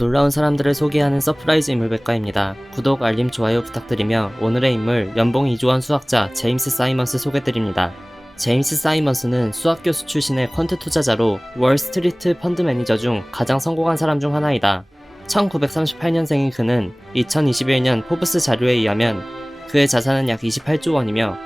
놀라운 사람들을 소개하는 서프라이즈 인물백과입니다. 구독, 알림, 좋아요 부탁드리며 오늘의 인물 연봉 2조원 수학자 제임스 사이먼스 소개드립니다. 제임스 사이먼스는 수학교수 출신의 퀀트 투자자로 월스트리트 펀드 매니저 중 가장 성공한 사람 중 하나이다. 1938년생인 그는 2021년 포브스 자료에 의하면 그의 자산은 약 28조 원이며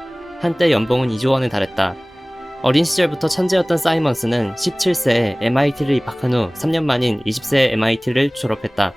한때 연봉은 2조 원에 달했다. 어린 시절부터 천재였던 사이먼스는 17세에 MIT를 입학한 후 3년 만인 20세에 MIT를 졸업했다.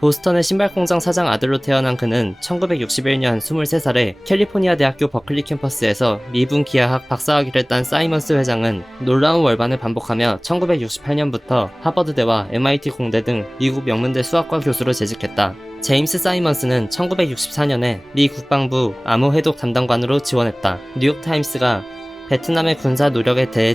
보스턴의 신발 공장 사장 아들로 태어난 그는 1961년 23살에 캘리포니아 대학교 버클리 캠퍼스에서 미분 기하학 박사학위를 딴 사이먼스 회장은 놀라운 월반을 반복하며 1968년부터 하버드대와 MIT 공대 등 미국 명문대 수학과 교수로 재직했다. 제임스 사이먼스는 1964년에 미 국방부 암호 해독 담당관으로 지원했다. 뉴욕타임스가 베트남의 군사 노력에 대해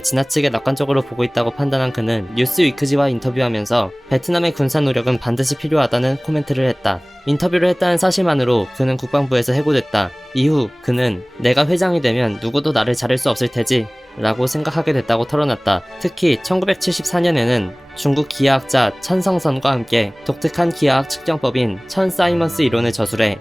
지나치게 낙관적으로 보고 있다고 판단한 그는 뉴스 위크지와 인터뷰하면서 베트남의 군사 노력은 반드시 필요하다는 코멘트를 했다. 인터뷰를 했다는 사실만으로 그는 국방부에서 해고됐다. 이후 그는 내가 회장이 되면 누구도 나를 자를 수 없을 테지 라고 생각하게 됐다고 털어놨다. 특히 1974년에는 중국 기하학자 천성선과 함께 독특한 기하학 측정법인 천 사이먼스 이론을 저술해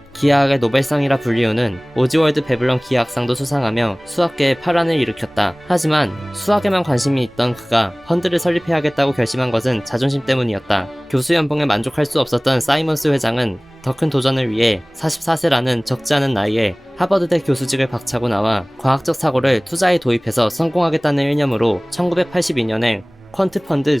기하학의 노벨상이라 불리우는 오지월드 베블런 기하학상도 수상하며 수학계에 파란을 일으켰다. 하지만 수학에만 관심이 있던 그가 펀드를 설립해야겠다고 결심한 것은 자존심 때문이었다. 교수 연봉에 만족할 수 없었던 사이먼스 회장은 더 큰 도전을 위해 44세라는 적지 않은 나이에 하버드대 교수직을 박차고 나와 과학적 사고를 투자에 도입해서 성공하겠다는 일념으로 1982년에 퀀트 펀드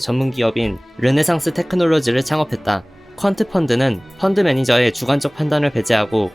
전문 기업인 르네상스 테크놀로지를 창업했다. 퀀트 펀드는 펀드 매니저의 주관적 판단을 배제하고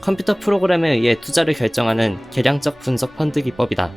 컴퓨터 프로그램에 의해 투자를 결정하는 계량적 분석 펀드 기법이다.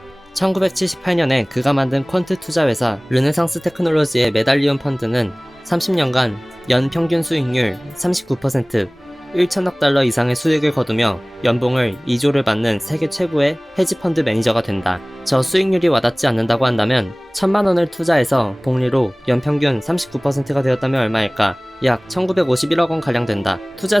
1978년에 그가 만든 퀀트 투자회사 르네상스 테크놀로지의 메달리온 펀드는 30년간 연 평균 수익률 39%, 1천억 달러 이상의 수익을 거두며 연봉을 2조를 받는 세계 최고의 헤지펀드 매니저가 된다. 저 수익률이 와닿지 않는다고 한다면 천만 원을 투자해서 복리로 연평균 39%가 되었다면 얼마일까? 약 1951억 원 가량 된다. 투자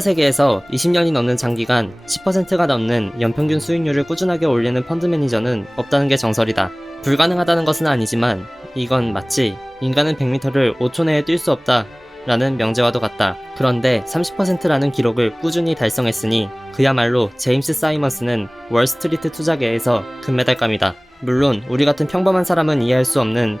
세계에서 20년이 넘는 장기간 10%가 넘는 연평균 수익률을 꾸준하게 올리는 펀드 매니저는 없다는 게 정설이다. 불가능하다는 것은 아니지만 이건 마치 인간은 100m를 5초 내에 뛸 수 없다 라는 명제와도 같다. 그런데 30%라는 기록을 꾸준히 달성했으니 그야말로 제임스 사이먼스는 월스트리트 투자계에서 금메달감이다. 물론 우리 같은 평범한 사람은 이해할 수 없는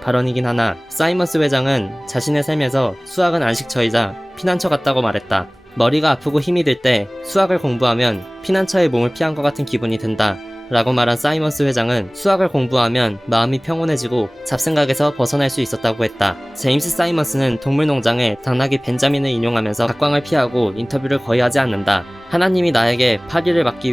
발언이긴 하나 사이먼스 회장은 자신의 삶에서 수학은 안식처이자 피난처 같다고 말했다. 머리가 아프고 힘이 들 때 수학을 공부하면 피난처의 몸을 피한 것 같은 기분이 든다. 라고 말한 사이먼스 회장은 수학을 공부하면 마음이 평온해지고 잡생각에서 벗어날 수 있었다고 했다. 제임스 사이먼스는 동물농장의 당나귀 벤자민을 인용하면서 각광을 피하고 인터뷰를 거의 하지 않는다. 하나님이 나에게 파리를 막기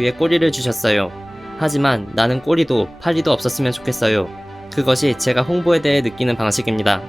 위해 꼬리를 주셨어요. 하지만 나는 꼬리도 파리도 없었으면 좋겠어요. 그것이 제가 홍보에 대해 느끼는 방식입니다.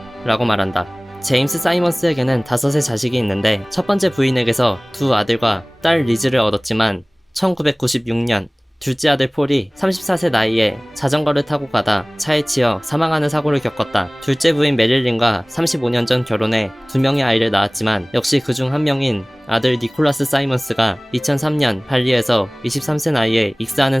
라고 말한다. 제임스 사이먼스에게는 다섯의 자식이 있는데 첫 번째 부인에게서 두 아들과 딸 리즈를 얻었지만 1996년 둘째 아들 폴이 34세 나이에 자전거를 타고 가다 차에 치여 사망하는 사고를 겪었다. 둘째 부인 메릴린과 35년 전 결혼해 두 명의 아이를 낳았지만 역시 그중 한 명인 아들 니콜라스 사이먼스가 2003년 발리에서 23세 나이에 익사하는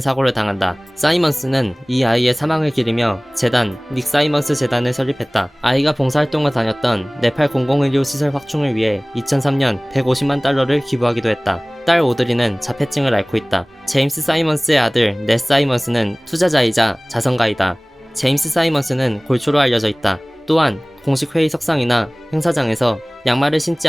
사고를 당한다. 사이먼스는 이 아이의 사망을 기리며 재단 닉 사이먼스 재단을 설립했다. 아이가 봉사활동을 다녔던 네팔 공공의료 시설 확충을 위해 2003년 150만 달러를 기부하기도 했다. 딸 오드리는 자폐증을 앓고 있다. 제임스 사이먼스의 아들 넷 사이먼스는 투자자이자 자선가이다. 제임스 사이먼스는 골초로 알려져 있다. 또한 공식 회의 석상이나 행사장에서 양말을 신지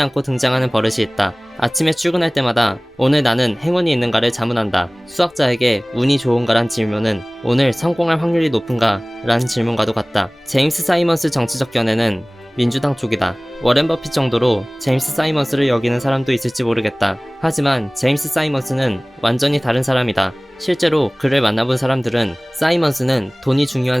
않고 등장하는 버릇이 있다. 아침에 출근할 때마다 오늘 나는 행운이 있는가를 자문한다. 수학자에게 운이 좋은가란 질문은 오늘 성공할 확률이 높은가? 라는 질문과도 같다. 제임스 사이먼스 정치적 견해는 민주당 쪽이다. 워렌 버핏 정도로 제임스 사이먼스를 여기는 사람도 있을지 모르겠다. 하지만 제임스 사이먼스는 완전히 다른 사람이다. 실제로 그를 만나본 사람들은 사이먼스는 돈이 중요한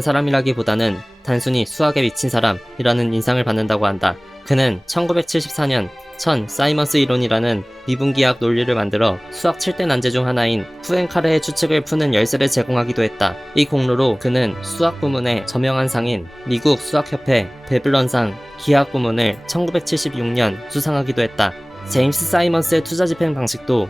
사람이라기보다는 단순히 수학에 미친 사람이라는 인상을 받는다고 한다. 그는 1974년 천 사이먼스 이론이라는 미분기학 논리를 만들어 수학 7대 난제 중 하나인 푸엔카레의 추측을 푸는 열쇠를 제공하기도 했다. 이 공로로 그는 수학 부문의 저명한 상인 미국 수학협회 베블런상 기하학 부문을 1976년 수상하기도 했다. 제임스 사이먼스의 투자 집행 방식도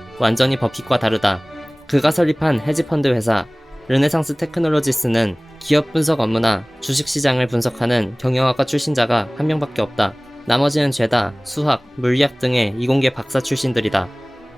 완전히 버핏과 다르다. 그가 설립한 헤지펀드 회사 르네상스 테크놀로지스는 기업 분석 업무나 주식 시장을 분석하는 경영학과 출신자가 한 명밖에 없다. 나머지는 죄다 수학, 물리학 등의 이공계 박사 출신들이다.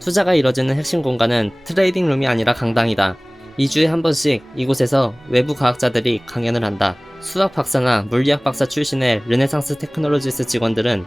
투자가 이뤄지는 핵심 공간은 트레이딩 룸이 아니라 강당이다. 2주에 한 번씩 이곳에서 외부 과학자들이 강연을 한다. 수학 박사나 물리학 박사 출신의 르네상스 테크놀로지스 직원들은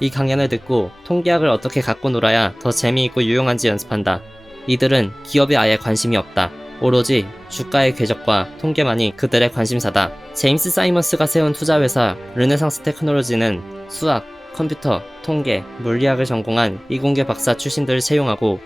이 강연을 듣고 통계학을 어떻게 갖고 놀아야 더 재미있고 유용한지 연습한다. 이들은 기업에 아예 관심이 없다. 오로지 주가의 궤적과 통계만이 그들의 관심사다. 제임스 사이먼스가 세운 투자회사 르네상스 테크놀로지는 수학, 컴퓨터, 통계, 물리학을 전공한 이공계 박사 출신들을 채용하고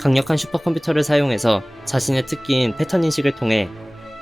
강력한 슈퍼컴퓨터를 사용해서 자신의 특기인 패턴 인식을 통해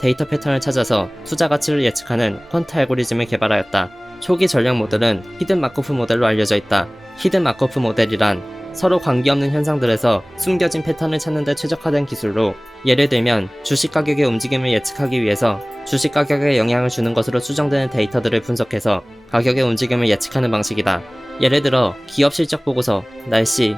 데이터 패턴을 찾아서 투자 가치를 예측하는 퀀트 알고리즘을 개발하였다. 초기 전략 모델은 히든 마코프 모델로 알려져 있다. 히든 마코프 모델이란 서로 관계없는 현상들에서 숨겨진 패턴을 찾는 데 최적화된 기술로 예를 들면 주식 가격의 움직임을 예측하기 위해서 주식 가격에 영향을 주는 것으로 추정되는 데이터들을 분석해서 가격의 움직임을 예측하는 방식이다. 예를 들어 기업 실적 보고서, 날씨,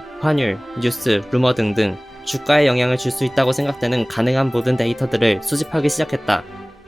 환율, 뉴스, 루머 등등 주가에 영향을 줄 수 있다고 생각되는 가능한 모든 데이터들을 수집하기 시작했다.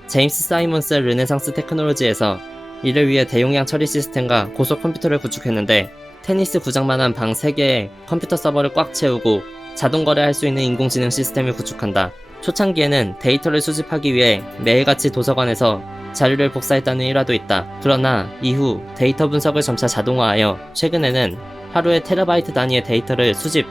제임스 사이먼스 르네상스 테크놀로지에서 이를 위해 대용량 처리 시스템과 고속 컴퓨터를 구축했는데 테니스 구장만한 방 3개에 컴퓨터 서버를 꽉 채우고 자동 거래할 수 있는 인공지능 시스템을 구축한다. 초창기에는 데이터를 수집하기 위해 매일같이 도서관에서 자료를 복사했다는 일화도 있다. 그러나 이후 데이터 분석을 점차 자동화하여 최근에는 하루에 테라바이트 단위의 데이터를 수집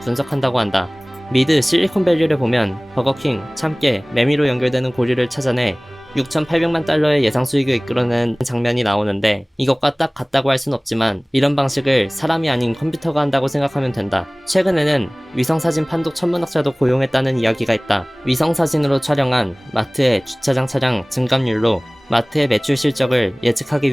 분석한다고 한다. 미드 실리콘밸리를 보면 버거킹, 참깨, 매미로 연결되는 고리를 찾아내 6,800만 달러의 예상 수익을 이끌어내는 장면이 나오는데 이것과 딱 같다고 할 순 없지만 이런 방식을 사람이 아닌 컴퓨터가 한다고 생각하면 된다. 최근에는 위성사진 판독 천문학자도 고용했다는 이야기가 있다. 위성사진으로 촬영한 마트의 주차장 차량 증감률로 마트의 매출 실적을 예측하기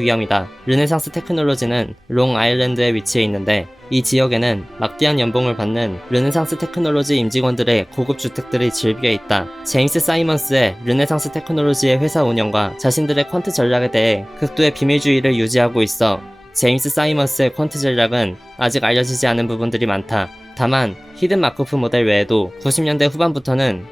위함이다. 르네상스 테크놀로지는 롱 아일랜드에 위치해 있는데 이 지역에는 막대한 연봉을 받는 르네상스 테크놀로지 임직원들의 고급 주택들이 즐비해 있다. 제임스 사이먼스의 르네상스 테크놀로지의 회사 운영과 자신들의 퀀트 전략에 대해 극도의 비밀주의를 유지하고 있어 제임스 사이먼스의 퀀트 전략은 아직 알려지지 않은 부분들이 많다. 다만 히든 마크프 모델 외에도 90년대 후반부터는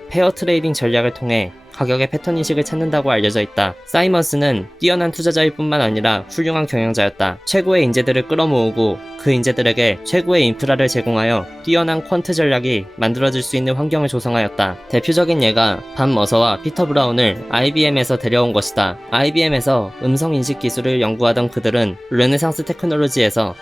페어 트레이딩 전략을 통해 가격의 패턴 인식을 찾는다고 알려져 있다. 사이먼스는 뛰어난 투자자일 뿐만 아니라 훌륭한 경영자였다. 최고의 인재들을 끌어모으고 그 인재들에게 최고의 인프라를 제공하여 뛰어난 퀀트 전략이 만들어질 수 있는 환경을 조성하였다. 대표적인 예가 반 머서와 피터 브라운을 IBM에서 데려온 것이다. IBM에서 음성 인식 기술을 연구하던 그들은 르네상스 테크놀로지에서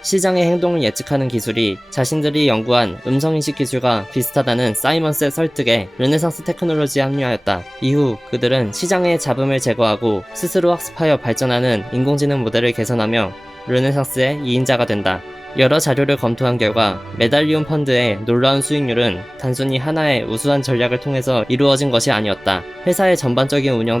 시장의 행동을 예측하는 기술이 자신들이 연구한 음성 인식 기술과 비슷하다는 사이먼스의 설득에 르네상스 테크놀로지에 합류하였다. 이후 그들은 시장의 잡음을 제거하고 스스로 학습하여 발전하는 인공지능 모델을 개선하며 르네상스의 2인자가 된다. 여러 자료를 검토한 결과 메달리온 펀드의 놀라운 수익률은 단순히 하나의 우수한 전략을 통해서 이루어진 것이 아니었다. 회사의 전반적인 운영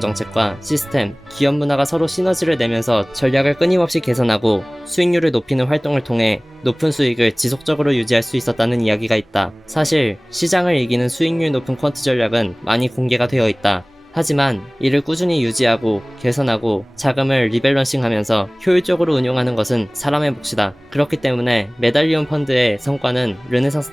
정책과 시스템, 기업 문화가 서로 시너지를 내면서 전략을 끊임없이 개선하고 수익률을 높이는 활동을 통해 높은 수익을 지속적으로 유지할 수 있었다는 이야기가 있다. 사실 시장을 이기는 수익률 높은 퀀트 전략은 많이 공개가 되어 있다. 하지만 이를 꾸준히 유지하고 개선하고 자금을 리밸런싱 하면서 효율적으로 운용하는 것은 사람의 몫이다. 그렇기 때문에 메달리온 펀드의 성과는 르네상스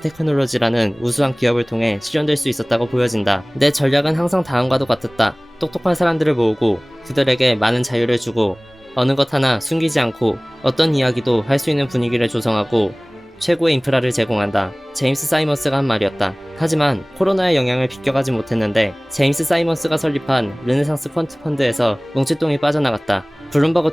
테크놀로지라는 우수한 기업을 통해 실현될 수 있었다고 보여진다. 내 전략은 항상 다음과도 같았다. 똑똑한 사람들을 모으고 그들에게 많은 자유를 주고 어느 것 하나 숨기지 않고 어떤 이야기도 할 수 있는 분위기를 조성하고 최고의 인프라를 제공한다. 제임스 사이먼스가 한 말이었다. 하지만 코로나의 영향을 비껴가지 못했는데 제임스 사이먼스가 설립한 르네상스 펀트 펀드에서 뭉칫돈이 빠져나갔다. 블룸버그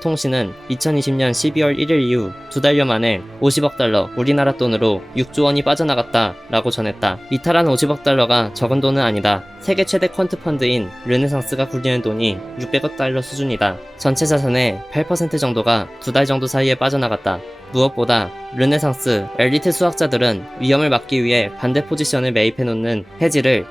통신은 2020년 12월 1일 이후 두 달여 만에 50억 달러, 우리나라 돈으로 6조 원이 빠져나갔다 라고 전했다. 이탈한 50억 달러가 적은 돈은 아니다. 세계 최대 퀀트 펀드인 르네상스가 굴리는 돈이 600억 달러 수준이다. 전체 자산의 8% 정도가 두 달 정도 사이에 빠져나갔다. 무엇보다 르네상스 엘리트 수학자들은 위험을 막기 위해 반대 포지션을 매입해놓는 해지를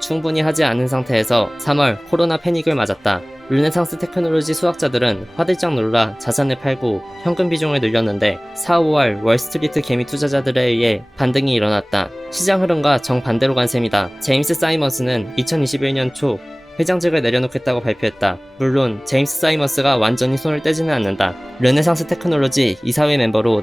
충분히 하지 않은 상태에서 3월 코로나 패닉을 맞았다. 르네상스 테크놀로지 수학자들은 화들짝 놀라 자산을 팔고 현금 비중을 늘렸는데 4, 5월 월스트리트 개미 투자자들에 의해 반등이 일어났다. 시장 흐름과 정반대로 간 셈이다. 제임스 사이먼스는 2021년 초 회장직을 내려놓겠다고 발표했다. 물론 제임스 사이먼스가 완전히 손을 떼지는 않는다. 르네상스 테크놀로지 이사회 멤버로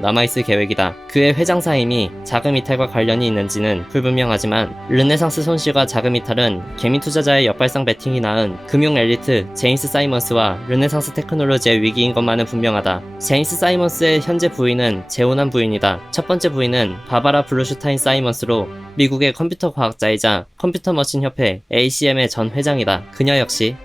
남아있을 계획이다. 그의 회장 사임이 자금 이탈과 관련이 있는지는 불분명하지만 르네상스 손실과 자금 이탈은 개미 투자자의 역발상 베팅이 낳은 금융 엘리트 제임스 사이먼스와 르네상스 테크놀로지의 위기인 것만은 분명하다. 제임스 사이먼스의 현재 부인은 재혼한 부인이다. 첫 번째 부인은 바바라 블루슈타인 사이먼스로 미국의 컴퓨터 과학자이자 컴퓨터 머신 협회 ACM의 전 회장이다. 그녀 역시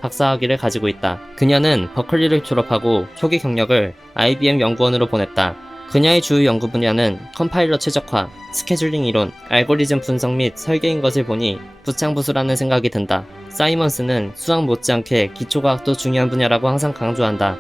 박사학위를 가지고 있다. 그녀는 버클리를 졸업하고 초기 경력을 IBM 연구원으로 보냈다. 그녀의 주요 연구 분야는 컴파일러 최적화, 스케줄링 이론, 알고리즘 분석 및 설계인 것을 보니 부창부수라는 생각이 든다. 사이먼스는 수학 못지않게 기초과학도 중요한 분야라고 항상 강조한다.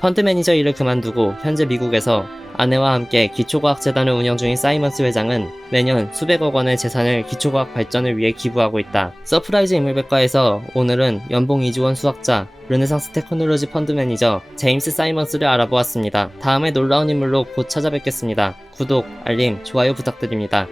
펀드 매니저 일을 그만두고 현재 미국에서 아내와 함께 기초과학재단을 운영 중인 사이먼스 회장은 매년 수백억 원의 재산을 기초과학 발전을 위해 기부하고 있다. 서프라이즈 인물백과에서 오늘은 연봉 2조원 수학자, 르네상스 테크놀로지 펀드 매니저 제임스 사이먼스를 알아보았습니다. 다음에 놀라운 인물로 곧 찾아뵙겠습니다. 구독, 알림, 좋아요 부탁드립니다.